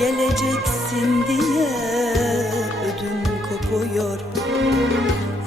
Geleceksin diye ödüm kopuyor.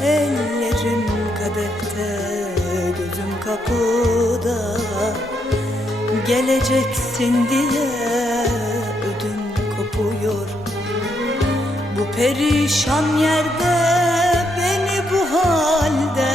Ellerim kadehte gözüm kapıda. Geleceksin diye ödüm kopuyor. Bu perişan yerde beni bu halde.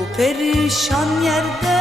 Bu perişan yerde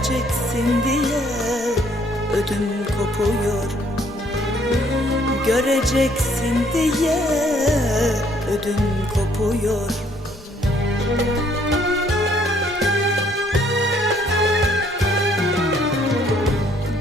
Göreceksin diye ödüm kopuyor. Göreceksin diye ödüm kopuyor.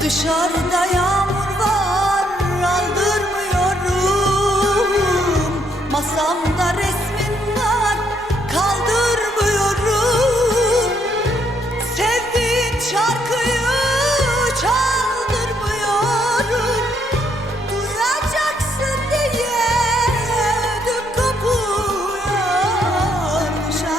Dışarıda yağmur var aldırmıyorum. Masamda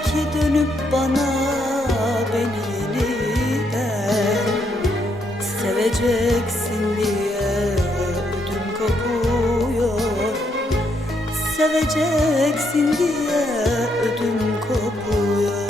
Belki dönüp bana beni yeniden Seveceksin diye ödüm kopuyor. Seveceksin diye ödüm kopuyor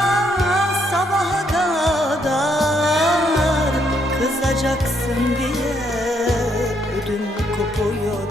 Kızacaksın diye ödüm kopuyor.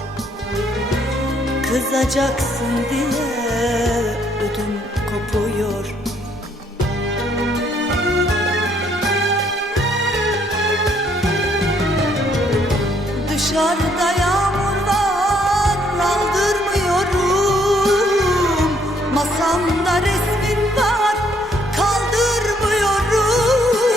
Kızacaksın diye ödüm kopuyor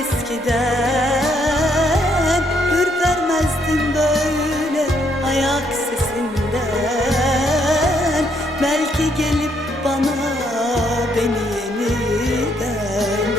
eskiden. Ürpermezdim böyle ayak sesinden. Belki gelip bana beni yeniden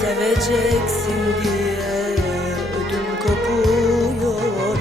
Seveceksin diye ödüm kopuyor.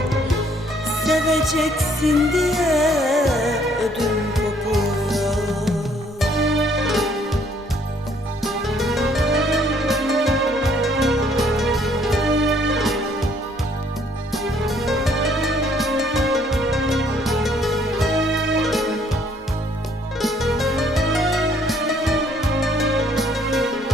Seveceksin diye